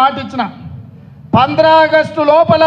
మాట ఇచ్చిన. పంద్రా ఆగస్టు లోపల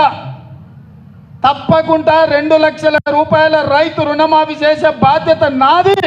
తప్పకుండా రెండు లక్షల రూపాయల రైతు రుణమాఫీ చేసే బాధ్యత నాది.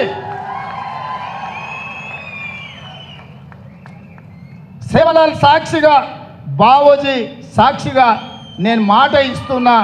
సేవలాల్ సాక్షిగా బావోజీ సాక్షిగా నేను మాట ఇస్తున్నా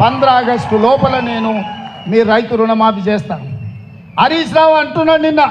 పంద్రా ఆగస్టు లోపల నేను మీ రైతు రుణమాఫీ చేస్తాను హరీష్ రావు అంటున్నాడు నిన్న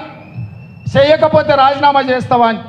చేయకపోతే రాజీనామా చేస్తావా అని.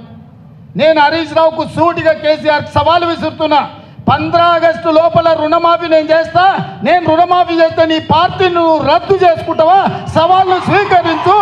నేను హరీష్ రావుకు సూటిగా కేసీఆర్ సవాలు విసురుతున్నా. పంద్రా ఆగస్టు లోపల రుణమాఫీ నేను చేస్తా. నేను రుణమాఫీ చేస్తే నీ పార్టీని నువ్వు రద్దు చేసుకుంటావా? సవాళ్ళు స్వీకరించు.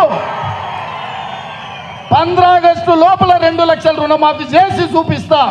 పంద్రాగస్టు లోపల రెండు లక్షల రుణమాఫీ చేసి చూపిస్తా.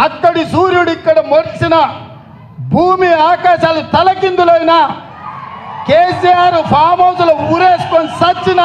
అక్కడి సూర్యుడు ఇక్కడ మొరిచిన భూమి ఆకాశాలు తలకిందులైన. కేసీఆర్ ఫామ్ హౌస్లో ఊరేసుకొని సచ్చిన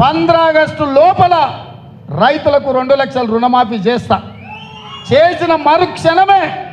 పంద్రాగస్టు లోపల రైతులకు రెండు లక్షల రుణమాఫీ చేస్తా. చేసిన మరుక్షణమే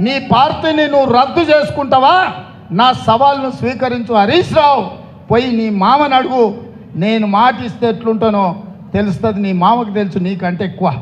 నీ పార్టీని నువ్వు రద్దు చేసుకుంటావా? నా సవాల్ను స్వీకరించు హరీష్ రావు. పోయి నీ మామని అడుగు. నేను మాట ఇస్తే ఎట్లుంటానో తెలుస్తుంది. నీ మామకు తెలుసు నీకంటే ఎక్కువ.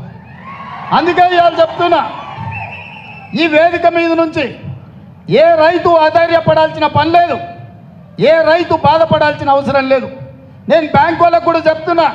అందుకే ఇవాళ చెప్తున్నా. ఈ వేదిక మీద నుంచి ఏ రైతు ఆధైర్యపడాల్సిన పని లేదు. ఏ రైతు బాధపడాల్సిన అవసరం లేదు. నేను బ్యాంక్ వాళ్ళకు కూడా చెప్తున్నా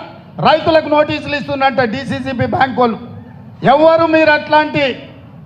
రైతులకు నోటీసులు ఇస్తున్నట్ట డిసిసిబి బ్యాంక్ వాళ్ళు. ఎవరు మీరు అట్లాంటి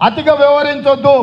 అతిగా వ్యవహరించొద్దు.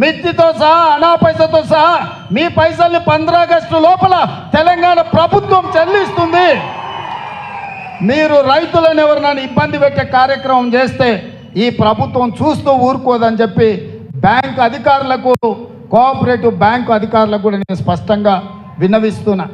మిత్తితో సహా అనా పైసతో సహా మీ పైసల్ని పంద్రాగస్టు లోపల తెలంగాణ ప్రభుత్వం చెల్లిస్తుంది. మీరు రైతులను ఎవరినైనా ఇబ్బంది పెట్టే కార్యక్రమం చేస్తే ఈ ప్రభుత్వం చూస్తూ ఊరుకోదని చెప్పి బ్యాంక్ అధికారులకు కోఆపరేటివ్ బ్యాంకు అధికారులకు కూడా నేను స్పష్టంగా విన్నవిస్తున్నా.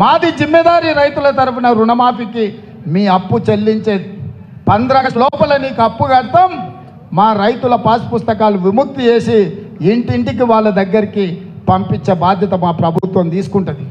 మాది జిమ్మెదారి రైతుల తరఫున రుణమాఫీకి మీ అప్పు చెల్లించేది పంద్రగ లోపల నీకు అప్పు కడతాం. మా రైతుల పాస్ పుస్తకాలు విముక్తి చేసి ఇంటింటికి వాళ్ళ దగ్గరికి పంపించే బాధ్యత మా ప్రభుత్వం తీసుకుంటుంది.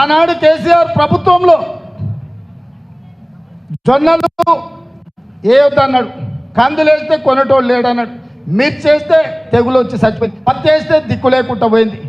ఆనాడు కేసీఆర్ ప్రభుత్వంలో జొన్నలు ఏ అన్నాడు. కందులు వేస్తే కొనటోళ్ళు లేడన్నాడు. మిర్చి వేస్తే తెగులు వచ్చి చచ్చిపోయింది. పత్తి వేస్తే దిక్కు లేకుండా పోయింది.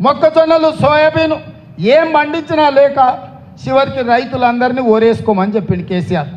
మొక్కజొన్నలు సోయాబీన్ ఏం పండించినా లేక చివరికి రైతులందరినీ ఓరేసుకోమని చెప్పిండు కేసీఆర్.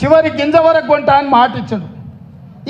చివరి గింజ వరకు కొంటా అని మాట ఇచ్చాడు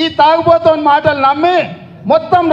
ఈ తాగుబోతోని మాటలు నమ్మి మొత్తం